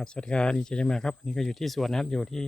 ครับสวัสดีครับดีเจเจมาครับวันนี้ก็อยู่ที่สวนนะครับ อยู่ที่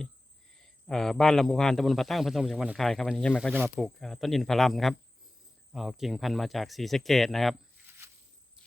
บ้านลำพูพานตำบลปะตั้งอำเภอตงจังหวัดหนองคายครับวันนี้เจมาก็จะมาปลูกต้นอินทผลัมนะครับเอากิ่งพันธุ์มาจากศรีสเกดนะครับ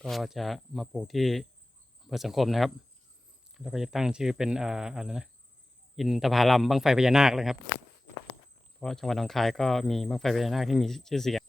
ก็จะมาปลูกที่อำเภอสังคมนะครับ แล้วก็จะตั้งชื่อเป็นอ่ออะไรนะอินทผลัมบังไฟพญานาคเลยครับ เพราะจังหวัดหนองคายก็มีบังไฟพญานาคที่มีชื่อเสียง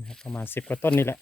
นะครับประมาณสิบกว่าต้นนี่แหละ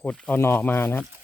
ขุดเอาหน่อมานะครับ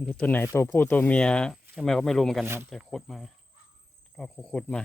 ไม่รู้ตัวไหนตัวผู้ตัวเมียทำไมก็ไม่รู้เหมือนกันครับ แต่ขุดมา ก็ขุดมา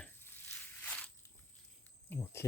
โอเค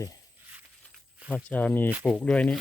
ก็จะมีปลูกด้วยนี่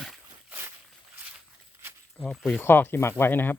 ก็ปุ๋ยคอกที่หมักไว้นะครับ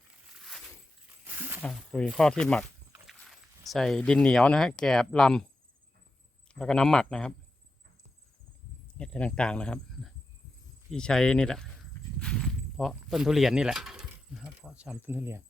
ปุ๋ยคอกที่หมัก ใส่ดินเหนียวนะฮะแกบลำแล้วก็น้ำหมักนะครับเห็ดต่างๆนะครับ ที่ใช้นี่แหละ เพราะต้นทุเรียนนี่แหละนะครับเพราะชำต้นทุเรียน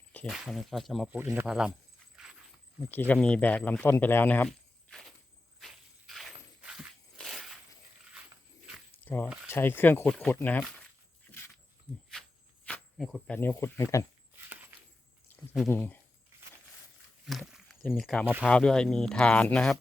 โอเคตอนนี้ก็จะมาปลูกอินทผลัม เมื่อกี้ก็มีแบกลำต้นไปแล้วนะครับ ก็ใช้เครื่องขุดๆนะครับเครื่องขุดแปดนิ้วขุดเหมือนกัน ก็จะมี จะมีกาบมะพร้าวด้วย มีฐานนะครับ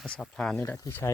กระสอบฐานนี่แหละที่ใช้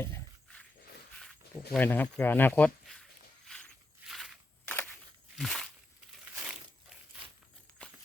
ปลูกไว้นะครับเผื่ออนาคต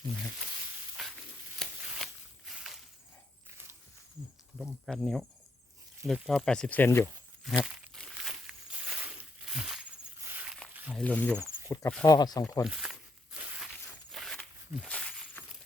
นี่ครับลม แปดนิ้ว ลึกก็แปดสิบเซนอยู่นะครับไหลลมอยู่ขุดกับพ่อสองคน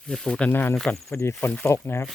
เดี๋ยวปลูกด้านหน้านู้นก่อน พอดีฝนตกนะครับ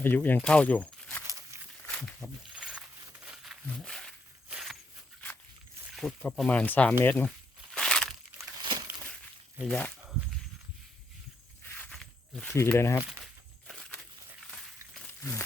อายุยังเข้าอยู่ครับพุดก็ประมาณสามเมตรระยะอีกทีเลยนะครับ อืม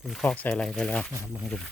ปุ๋ยคอกใส่อะไรไปแล้วนะครับบางดุม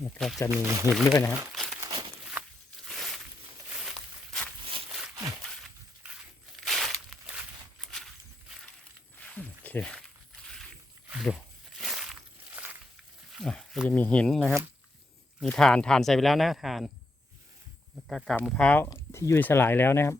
แล้วก็จะมีหินด้วยนะครับโอเคดูอะก็จะมีหินนะครับ มีฐานฐานใส่ไปแล้วนะฐานแล้วก็กาบมะพร้าวที่ยุ่ยสลายแล้วนะครับ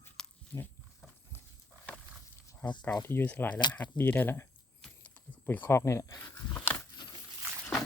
าวเก่าที่ยุ่ยสลายแล้วหักดีได้แล้วปุ๋ยคอกนี่แหละ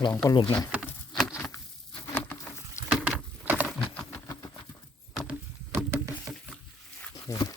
ลองก็หลุมหน่อย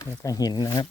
แล้วก็หินนะครับ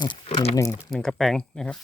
อืมหนึ่งหนึ่งหนึ่งกระแปงนะครับ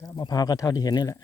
กมะพร้าวก็เท่าที่เห็นนี่แหละ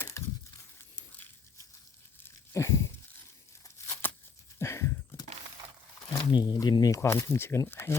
มีดินมีความชุ่มชื้นให้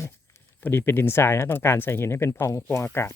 พอดีเป็นดินทรายนะต้องการใส่หินให้เป็นพองฟองอากาศ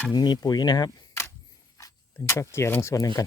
หินมีปุ๋ยนะครับเป็นก็เกี่ยลงส่วนหนึ่งกัน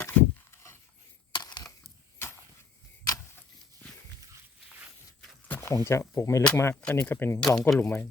คงจะปลูกไม่ลึกมากก็นี่ก็เป็นรองก้นหลุมไว้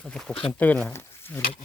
ก็จะปลูกตื้นๆแล้วไม่ลึก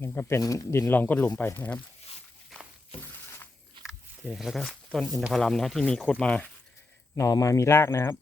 นั่นก็เป็นดินรองก้นหลุมไปนะครับโอเคแล้วก็ต้นอินทผลัมนะที่มีขุดมาหน่อมามีรากนะครับ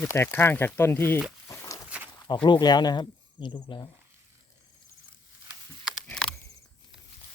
จะแตกข้างจากต้นที่ออกลูกแล้วนะครับ มีลูกแล้ว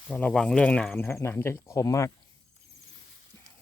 ก็ระวังเรื่องหนามนะฮะหนามจะคมมาก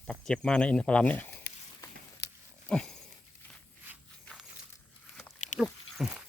ปักเจ็บมากนะอินทผลัมเนี่ยโอเคประ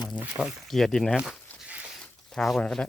มันก็เกียร์ดินนะครับ เท้าก่อนก็ได้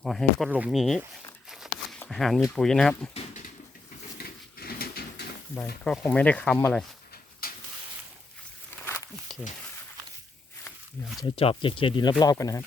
ขอให้ก้นหลุมมีอาหารมีปุ๋ยนะครับ ใบก็คงไม่ได้ค้ำอะไร โอเค เดี๋ยวใช้จอบเกลี่ยดินรอบๆกันนะครับ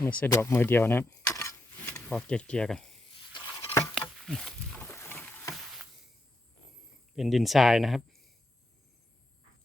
ไม่สะดวกมือเดียวนะครับ อเกลี่ยกัน เป็นดินทรายนะครับ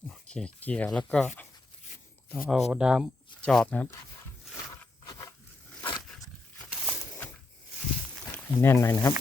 โอเคเกลี่ยแล้วก็ต้องเอาด้ามจอบนะครับให้แน่นหน่อยนะครับ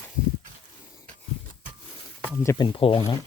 มันจะเป็นโพรงครับ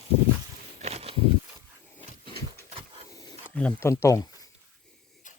ลำต้นตรง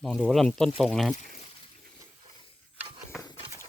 ลองดูว่าลำต้นตรงนะครับ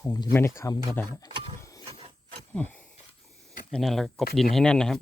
คงจะไม่ได้ค้ำก็ได้อืมให้แน่นแล้วก็กบดินให้แน่นนะครับ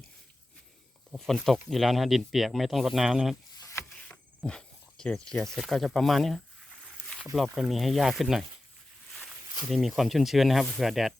เพราะฝนตกอยู่แล้วนะฮะดินเปียกไม่ต้องรดน้ำนะครับโอเคเคลียร์เสร็จก็จะประมาณนี้นะรอบๆก็มีให้หญ้าขึ้นหน่อยจะได้มีความชุ่มชื้นนะครับเผื่อแดด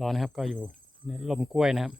ร้อนนะครับ ก็อยู่ในร่มกล้วยนะครับ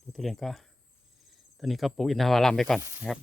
ปลูกทุเรียนก็ตอนนี้ก็ปลูกอินทผลัมไปก่อนนะครับ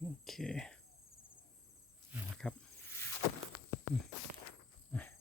โอเค นะครับ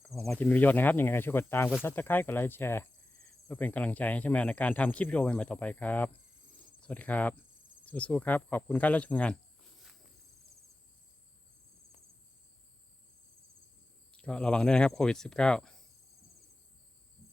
ก็หวังว่าจะมีประโยชน์นะครับ ยังไงก็ช่วยกดตาม กดซับสไครต์กดไลค์แชร์เพื่อเป็นกำลังใจให้ช่ไหมในการทำคลิปวิดีโอใหม่ๆต่อไปครับ สวัสดีครับ สู้ๆครับ ขอบคุณการรับชมงาน ก็ระวังด้วยนะครับโควิด -19